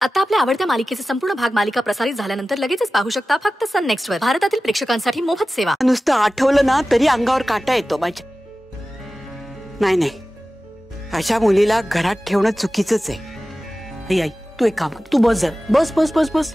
आता आपल्या आवडत्या मालिकेचे संपूर्ण भाग मालिका प्रसारित झाल्यानंतर लगेचच पाहू शकता फक्त सन नेक्स्ट वर. भारतातील प्रेक्षकांसाठी मोफत सेवा. नुसतं आठवलं ना तरी अंगावर काटा येतो माझ्या. नाही नाही. अशा मुलीला घरात ठेवणं चुकीचंच आहे. आई आई तू एक काम कर. तू बस जर. बस बस बस बस.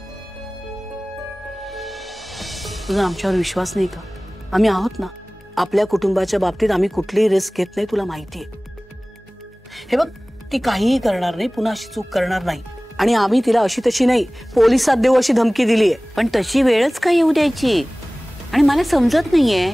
तुझा आमच्यावर विश्वास नाही का? आम्ही आहोत ना. आपल्या कुटुंबाच्या बाबतीत आम्ही कुठलीही रिस्क घेत नाही तुला माहिती आहे. हे बघ ती काहीही करणार नाही पुन्हा अशी चूक करणार नाही. आणि आम्ही तिला अशी तशी नाही पोलिसात देऊ अशी धमकी दिली आहे पण तशी वेळच का येऊ द्यायची? आणि मला समजत नाहीये.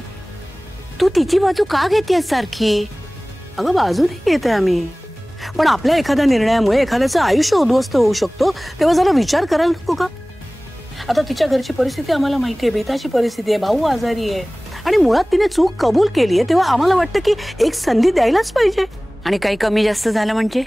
तू तिची बाजू का घेतेस सारखी? अगं बाजूने येत आहे आम्ही. पण आपल्या एखाद्या निर्णयामुळे एखाद्याचं आयुष्य उद्ध्वस्त होऊ शकतो. तेव्हा जरा विचार करायला नको का? आता तिच्या घरची परिस्थिती आम्हाला माहिती आहे बेताची परिस्थिती आहे भाऊ आजारी आहे आणि मुळात तिने चूक कबूल केली आहे तेव्हा आम्हाला वाटतं की एक संधी द्यायलाच पाहिजे. आणि काही कमी जास्त झालं म्हणजे?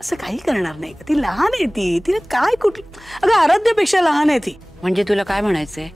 असं काही करणार नाही. ती लहान आहे ती. तिला काय कुठ अगं आराध्यापेक्षा लहान आहे ती. म्हणजे तुला काय म्हणायचंय?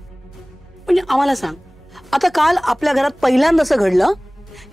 म्हणजे आम्हाला सांग. आता काल आपल्या घरात पहिल्यांदा असं घडलं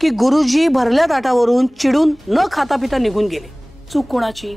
की गुरुजी भरल्या ताटावरून चिडून न खाता पिता निघून गेले. चूक कोणाची?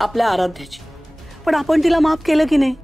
आपल्या आराध्याची. पण आपण तिला माफ केलं की नाही?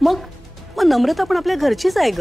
मग? मग नम्रता पण आपल्या घरचीच आहे ग.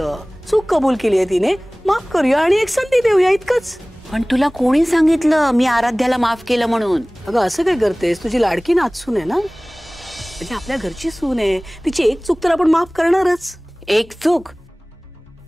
चूक कबूल केली आहे तिने. माफ करूया आणि एक संधी देऊया इतकंच. पण तुला कोणी सांगितलं मी आराध्याला माफ़ केलं म्हणून? अगं असं काय करतेस? तुझी लाडकी नाचसून आहे ना? म्हणजे आपल्या घरची सून आहे. तिची एक चूक तर आपण माफ़ करणारच. एक चूक?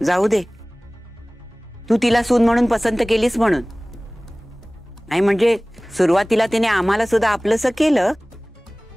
जाऊ दे. तू तिला सून म्हणून पसंत केलीस म्हणून. नाही म्हणजे सुरुवातीला तिने आम्हाला सुद्धा आपलंसं केलं.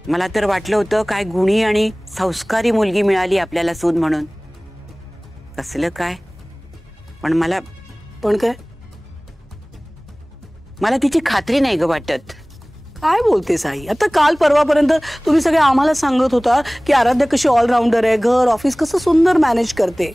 मला तर वाटलं होतं काय गुणी आणि संस्कारी मुलगी मिळाली आपल्याला सून म्हणून. कसलं काय? पण मला पण काय? मला तिची खात्री नाही ग वाटत. काय बोलतेस आई? आता काल परवापर्यंत तुम्ही सगळे आम्हाला सांगत होता की आराध्या कशी ऑलराऊंडर आहे घर ऑफिस कसं सुंदर मॅनेज करते.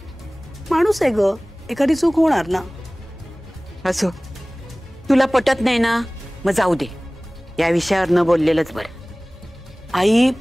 माणूस आहे ग. एखादी चूक होणार ना? असो. तुला पटत नाही ना? मग जाऊ दे. या विषयावर न बोललेलंच बरं. आई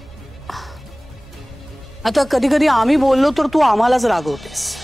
आता कधी कधी आम्ही बोललो तर तू आम्हालाच रागवतेस.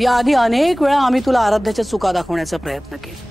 याआधी अनेक वेळा आम्ही तुला आराध्याच्या चुका दाखवण्याचा प्रयत्न केला.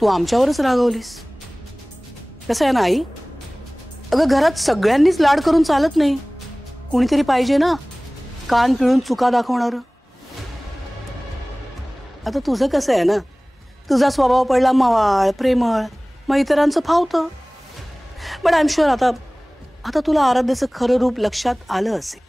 तू आमच्यावरच रागवलीस. कसं आहे ना आई? अगं घरात सगळ्यांनीच लाड करून चालत नाही. कुणीतरी पाहिजे ना, कान पिळून चुका दाखवणार. आता तुझं कसं आहे ना? तुझा स्वभाव पडला मवाळ, प्रेमळ, मग इतरांचं फावतं. बट आय एम शुअर आता आता तुला आराध्याचं खरं रूप लक्षात आलं असेल.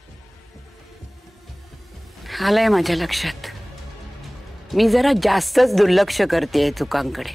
आलंय माझ्या मी जरा जास्तच दुर्लक्ष करते चुकांकडे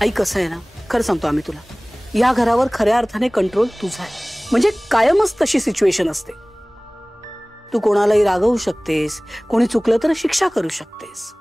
आई कसं आहे ना, खरं सांगतो आम्ही तुला. या घरावर खऱ्या अर्थाने कंट्रोल तुझा म्हणजे कायमच तशी सिच्युएशन असते. तू कोणालाही रागवू शकतेस, कोणी चुकलं तर शिक्षा करू शकतेस.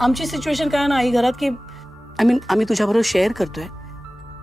आमची सिच्युएशन काय ना, आई घरात की आय मीन आम्ही तुझ्याबरोबर शेअर करतोय.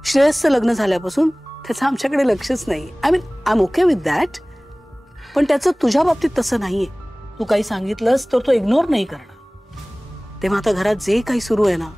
श्रेयसचं लग्न झाल्यापासून त्याचं आमच्याकडे लक्षच नाही. I mean I am okay with that पण त्याचं तुझ्या बाबतीत तसं नाहीये. तू काही सांगितलंस तर तो इग्नोर नाही करणार. तेव्हा आता घरात जे काही सुरू आहे ना,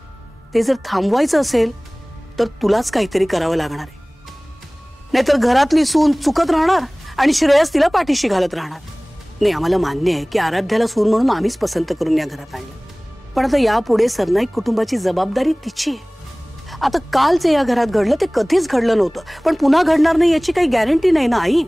ते जर थांबवायचं असेल, तर तुलाच काहीतरी करावं लागणार आहे. नाहीतर घरातली सून चुकत राहणार आणि श्रेयस तिला पाठीशी घालत राहणार. नाही, आम्हाला मान्य आहे की आराध्याला सून म्हणून आम्हीच पसंत करून या घरात आणलं. पण आता यापुढे सरनाईक कुटुंबाची जबाबदारी तिची आहे. आता कालचे या घरात घडलं ते कधीच घडलं नव्हतं. पण पुन्हा घडणार नाही याची काही गॅरंटी नाही ना आई?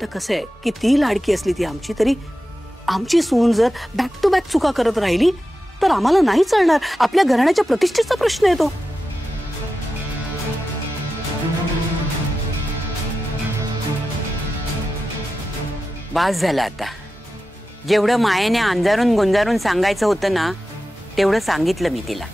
तर कसं आहे की ती लाडकी असली ती आमची तरी आमची सून जर बॅक टू बॅक चुका करत राहिली तर आम्हाला नाही चालणार. आपल्या घराण्याच्या प्रतिष्ठेचा प्रश्न येतो बास झाला आता. जेवढं मायेने अंजारून गुंजारून सांगायचं होतं ना तेवढं सांगितलं मी तिला.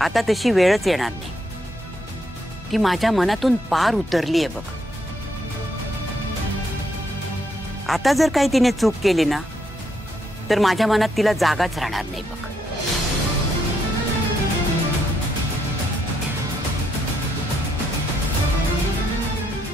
आता तशी वेळच येणार नाही. ती माझ्या मनातून पार उतरली आहे बघ. आता जर काही तिने चूक केली ना तर माझ्या मनात तिला जागाच राहणार नाही बघ.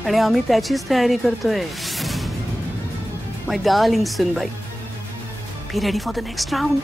आणि आम्ही त्याचीच तयारी करतोय. माय डार्लिंग सुनबाई be ready for the next round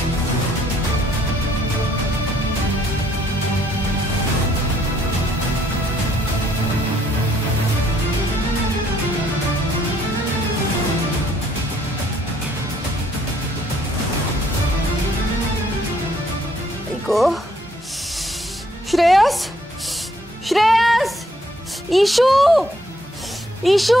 Ishu Ishu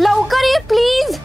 लवकर ये प्लीज़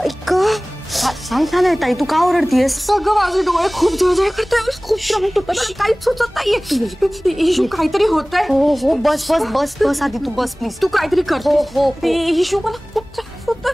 ऐक सांग ना नाही ताई तू का ओरडतीयस? सगळं माझे डोळे खूप जळजळ करताय खूप होतो. मला काहीच सुचत नाहीये. इशू काहीतरी होत आहे हो हो बस बस बस बस आधी तू बस प्लीज़ तू काहीतरी कर. हो, हो. इशू मला खूप त्रास होत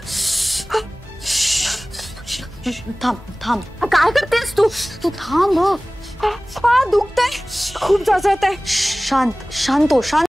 थांब थांब. काय करतेस तू? तू थांब. दुखतंय. खूप आहे शांत शांत हो शांत